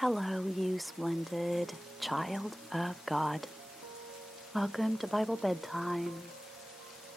Hello, you splendid child of God. Welcome to Bible Bedtime,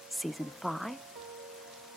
Season 5,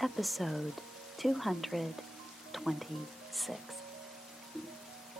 Episode 226.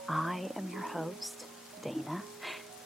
I am your host, Dana,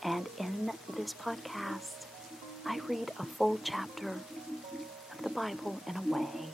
and in this podcast, I read a full chapter of the Bible in a way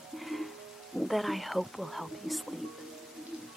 that I hope will help you sleep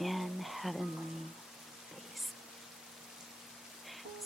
in heavenly.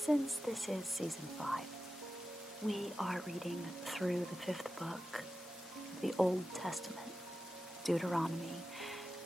Since this is season five, we are reading through the fifth book the Old Testament, Deuteronomy,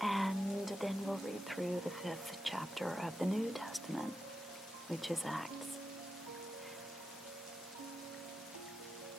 and then we'll read through the fifth chapter of the New Testament, which is Acts.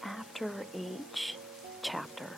After each chapter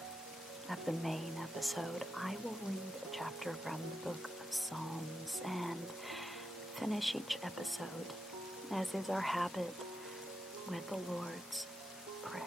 of the main episode, I will read a chapter from the book of Psalms and finish each episode, as is our habit, with the Lord's Prayer.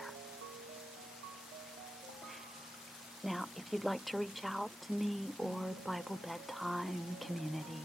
Now, if you'd like to reach out to me or the Bible Bedtime community,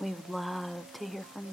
we would love to hear from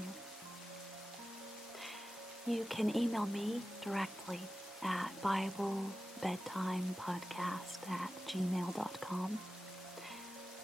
you. You can email me directly at BibleBedtimePodcast at gmail.com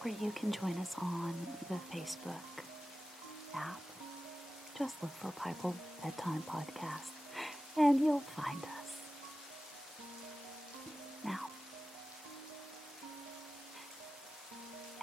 or you can join us on the Facebook app. Just look for Bible Bedtime Podcast and you'll find us. Now,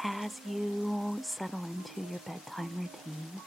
as you settle into your bedtime routine,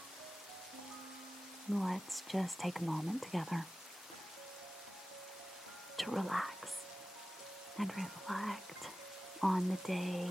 let's just take a moment together to relax and reflect on the day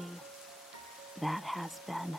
that has been.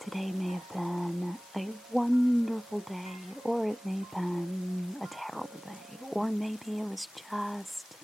Today may have been a wonderful day, or it may have been a terrible day, or maybe it was just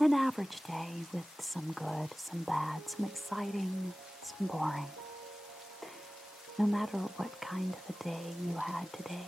an average day with some good, some bad, some exciting, some boring. No matter what kind of a day you had today,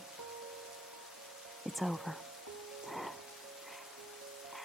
it's over.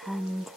And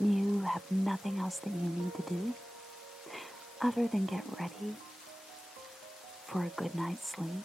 you have nothing else that you need to do other than get ready for a good night's sleep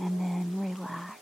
and then relax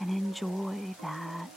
and enjoy that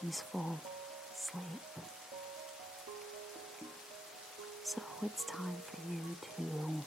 peaceful sleep. So it's time for you to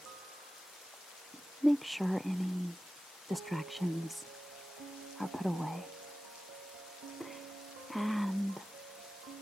make sure any distractions are put away and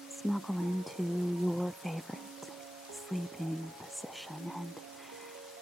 snuggle into your favorite sleeping position and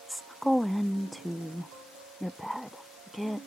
snuggle into your bed. Get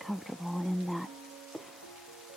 comfortable in that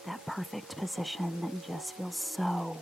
that perfect position that just feels so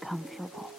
comfortable.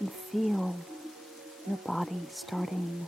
And feel your body starting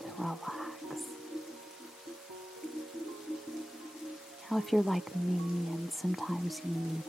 to relax. Now, if you're like me and sometimes you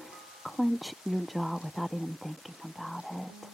clench your jaw without even thinking about it,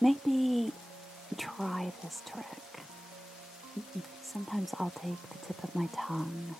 maybe try this trick. Sometimes I'll take the tip of my tongue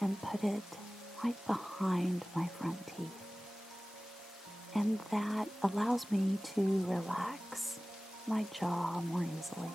and put it right behind my front teeth. And that allows me to relax my jaw more easily.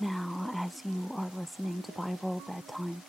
Now, as you are listening to Bible bedtime,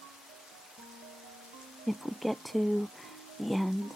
if we get to the end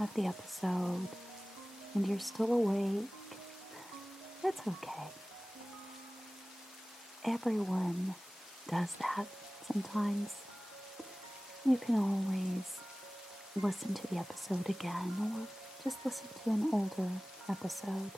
of the episode and you're still awake, that's okay. Everyone does that sometimes. You can always listen to the episode again or just listen to an older episode.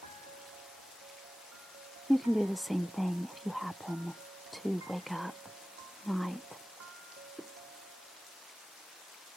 You can do the same thing if you happen to wake up night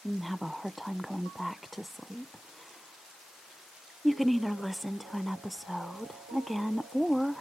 and have a hard time going back to sleep. You can either listen to an episode again or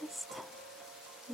just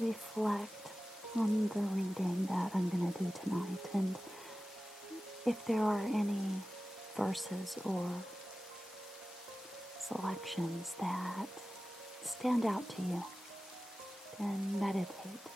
reflect on the reading that I'm going to do tonight. And if there are any verses or selections that stand out to you, then meditate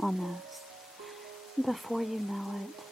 on those. Before you know it,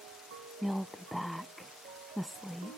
you'll be back asleep.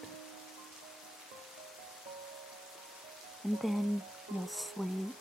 And then you'll sleep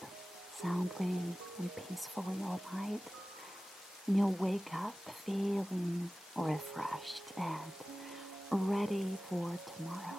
soundly and peacefully all night. And you'll wake up feeling refreshed and ready for tomorrow.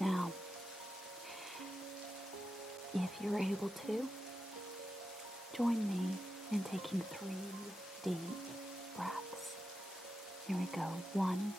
Now, if you're able to, join me in taking three deep breaths. Here we go. One,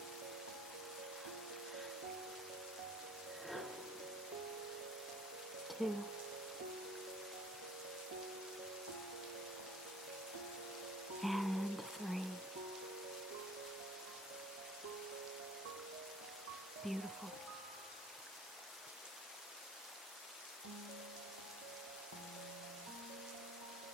two,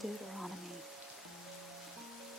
Deuteronomy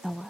11.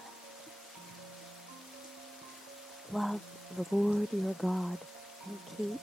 Love the Lord your God and keep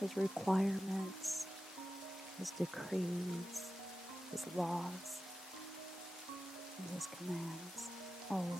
his requirements, his decrees, his laws, and his commands always.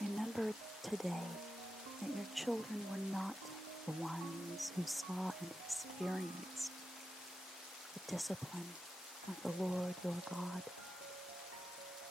Remember today that your children were not the ones who saw and experienced the discipline of the Lord your God,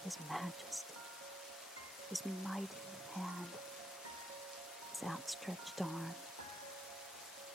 His majesty, His mighty hand, His outstretched arm,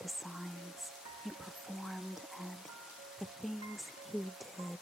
the signs He performed, and the things He did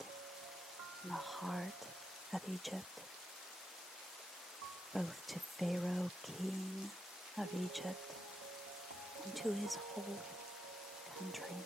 in the heart of Egypt, both to Pharaoh, king of Egypt, and to his whole country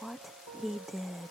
what he did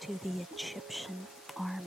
to the Egyptian army,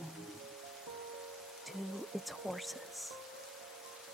to its horses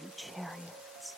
and chariots,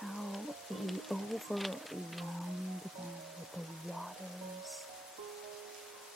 how he overwhelmed them with the waters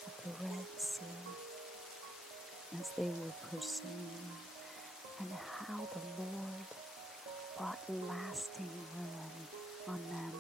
of the Red Sea as they were pursuing, and how the Lord brought lasting ruin on them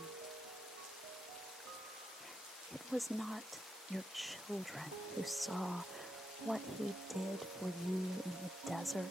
was not your children who saw what he did for you in the desert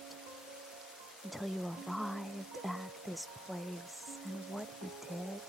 until you arrived at this place and what he did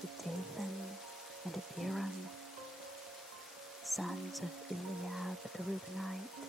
to Dathan and Abiram, sons of Eliab the Reubenite.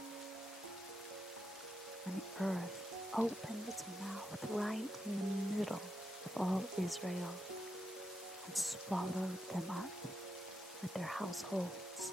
And the earth opened its mouth right in the middle of all Israel and swallowed them up with their households,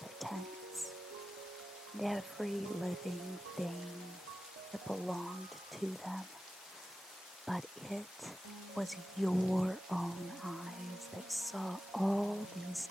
their tents, and every living thing that belonged to them. But it was your own eyes that saw all these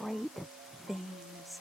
great things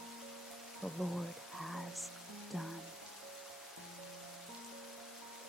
the Lord has done.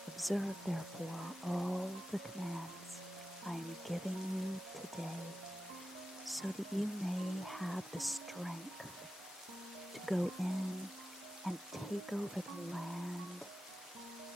Observe, therefore, all the commands I am giving you today so that you may have the strength to go in and take over the land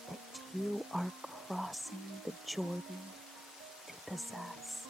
that you are crossing the Jordan to possess,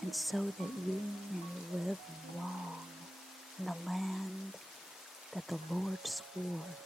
and so that you may live long in the land that the Lord swore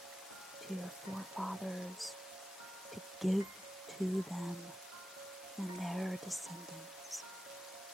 to your forefathers to give to them and their descendants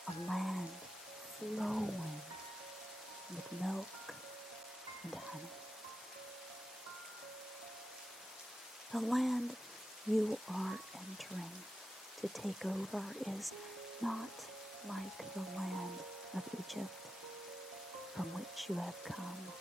a land flowing with milk and honey. The land you are entering to take over is not like the land of Egypt from which you have come,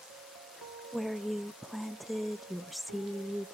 where you planted your seed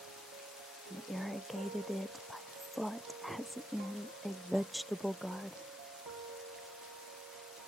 and irrigated it by foot as in a vegetable garden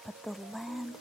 but the land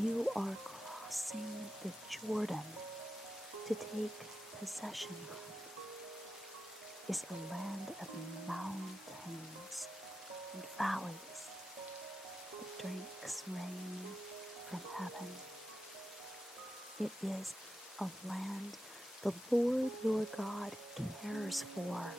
you are crossing the Jordan to take possession of is a land of mountains and valleys that drinks rain from heaven. It is a land the Lord your God cares for.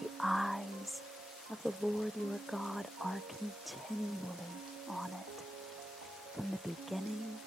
The eyes of the Lord your God are continually on it from the beginning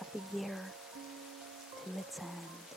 of the year to its end.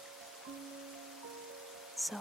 So,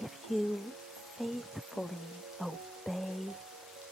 if you faithfully obey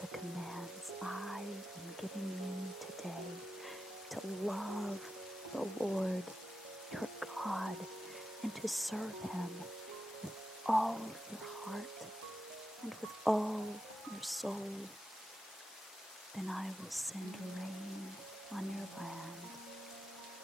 the commands I am giving you today to love the Lord your God and to serve Him with all your heart and with all your soul, then I will send rain on your land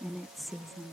in its season,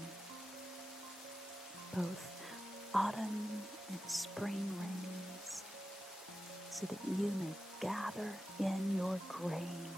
both autumn and spring rains, so that you may gather in your grain,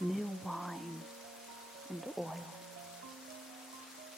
new wine, and oil.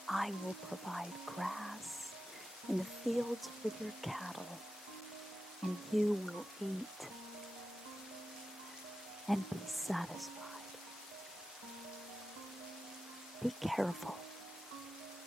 I will provide grass in the fields for your cattle, and you will eat and be satisfied. Be careful,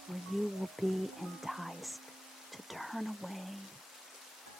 or you will be enticed to turn away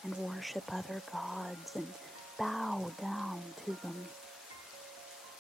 and worship other gods and bow down to them.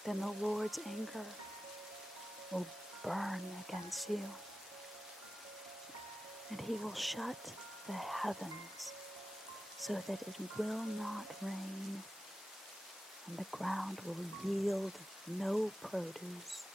Then the Lord's anger will burn against you, and he will shut the heavens so that it will not rain, and the ground will yield no produce,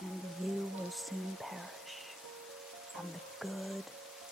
and you will soon perish from the good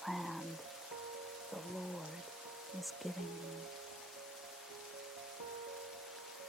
land the Lord is giving you.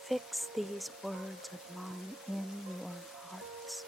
Fix these words of mine in your hearts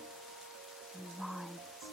and minds.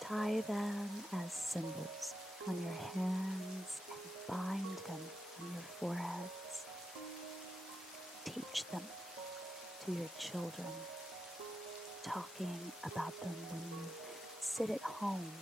Tie them as symbols on your hands and bind them on your foreheads. Teach them to your children, talking about them when you sit at home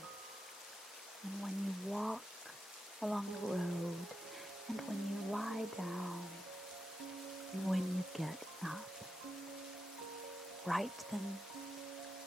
and when you walk along the road and when you lie down and when you get up. Write them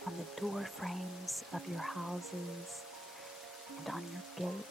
on the door frames of your houses and on your gates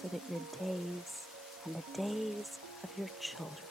so that your days and the days of your children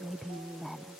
may be many,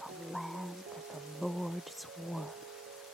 the land that the Lord swore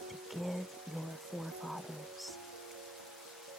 to give your forefathers.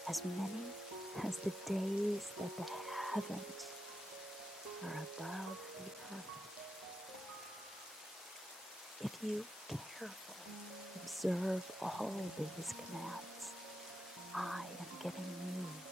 As many as the days that the heavens are above the earth. If you carefully observe all these commands I am giving you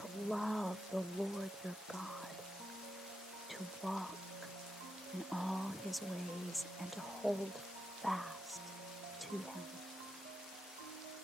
to love the Lord your God, to walk in all his ways and to hold fast to him,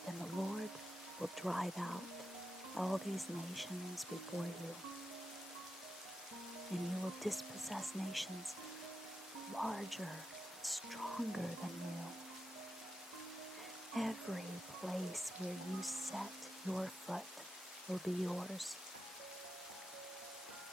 then the Lord will drive out all these nations before you, and you will dispossess nations larger and stronger than you. Every place where you set your foot will be yours.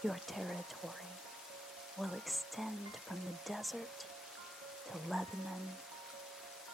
Your territory will extend from the desert to Lebanon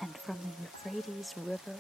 and from the Euphrates River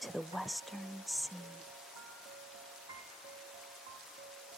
to the western sea.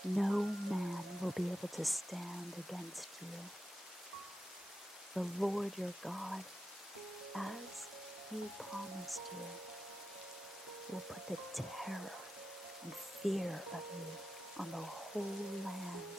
No man will be able to stand against you. The Lord your God, as he promised you, will put the terror and fear of you on the whole land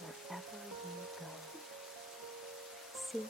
wherever you go. See,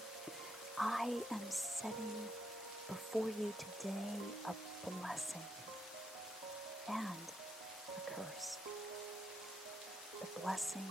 I am setting before you today a blessing and a curse the blessing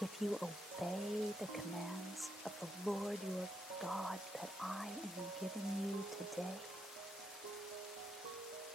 if you obey the commands of the Lord your God that I am giving you today.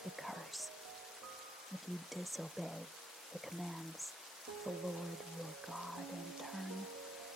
The curse if you disobey the commands of the Lord your God and turn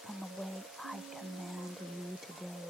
from the way I command you today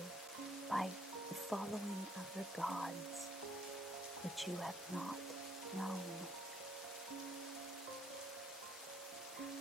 by the following other gods which you have not known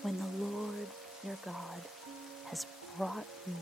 when the Lord your God has brought you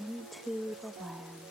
into the land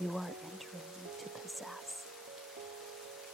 you are entering to possess.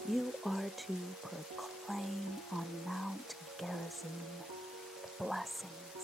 You are to proclaim on Mount Gerizim the blessings,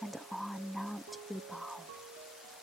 and on Mount Ebal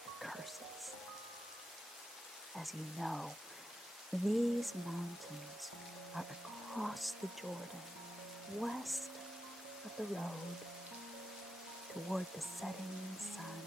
the curses. As you know, these mountains are across the Jordan, west of the road, toward the setting sun,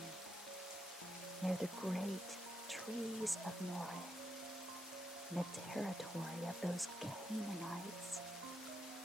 near the great trees of Moreh, in the territory of those Canaanites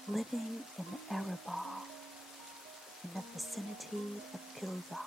living in Arabah, in the vicinity of Gilgal.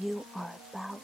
You are about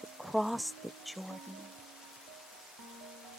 to cross the Jordan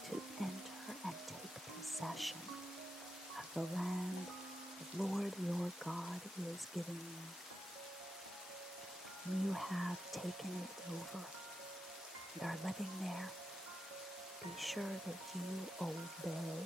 to enter and take possession of the land the Lord your God is giving you. You have taken it over and are living there. Be sure that you obey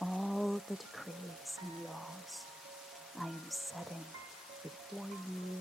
all the decrees and laws I am setting before you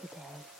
today.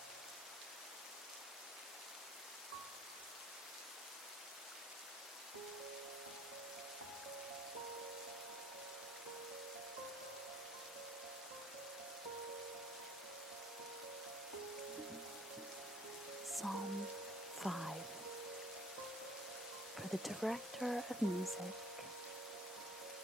Director of music,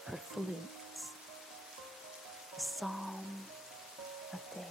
for flutes, the Psalm of David.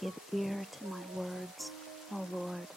Give ear to my words, O Lord.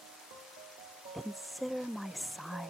Consider my sighing.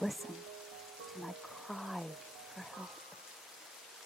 Listen to my cry for help,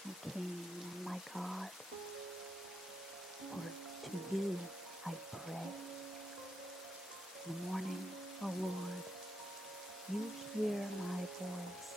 my King and my God. For to you I pray. The morning, O Lord, you hear my voice.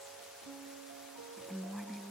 In the morning,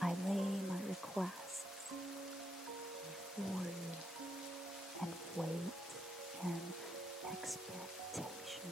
I lay my requests before you and wait in expectation.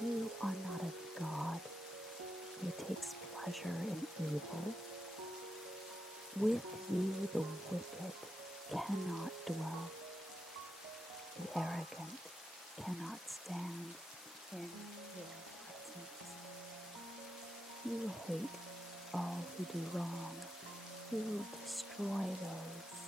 You are not a God who takes pleasure in evil with you the wicked cannot dwell. The arrogant cannot stand in your presence. You hate all who do wrong. You destroy those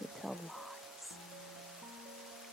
who tell lies.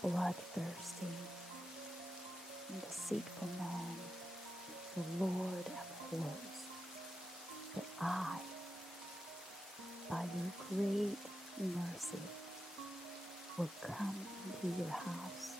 Bloodthirsty and deceitful man, the Lord abhors. But I by your great mercy, will come into your house.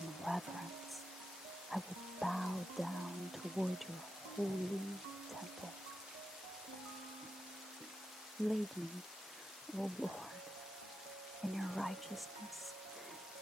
In reverence, I will bow down toward your holy temple. Lead me, O Lord, in your righteousness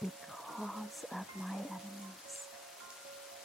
because of my enemies.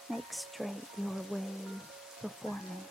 Make straight your way before me.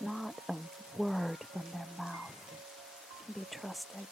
Not a word from their mouth can be trusted.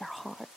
Their heart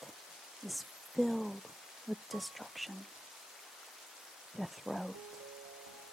is filled with destruction. Their throat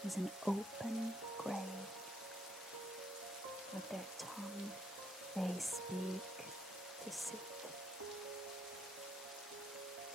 is an open grave. With their tongue they speak deceit.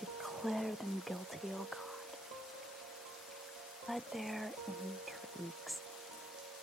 Declare them guilty, O God. Let their intrigues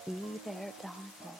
be their downfall.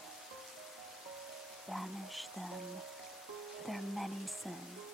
Banish them for their many sins,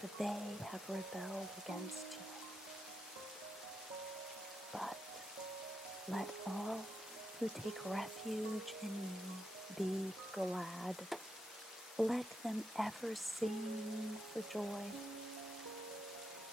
for they have rebelled against you. But let all who take refuge in you be glad. Let them ever sing for joy.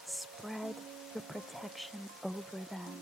Spread your protection over them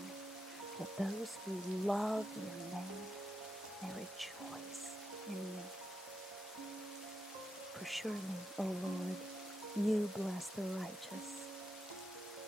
that those who love your name may rejoice in you. For surely, O Lord, you bless the righteous.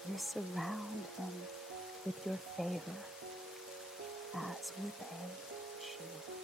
You surround them with your favor as with a shield.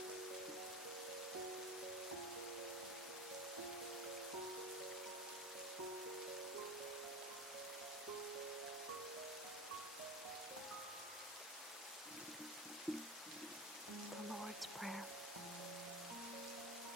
Prayer.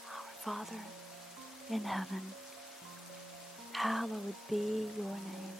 Our Father in heaven, hallowed be your name.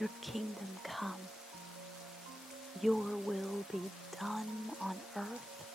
Your kingdom come. Your will be done on earth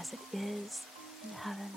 as it is in heaven.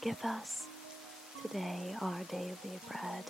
Give us today our daily bread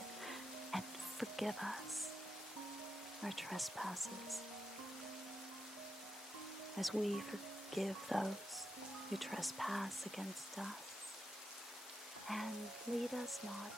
and forgive us our trespasses as we forgive those who trespass against us. And lead us not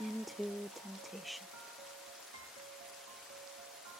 into temptation,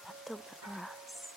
but deliver us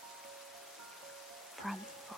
from evil.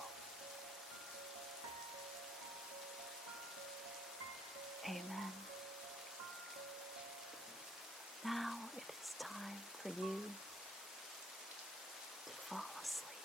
Amen. Now it is time for you to fall asleep.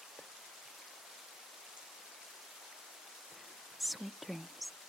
Sweet dreams.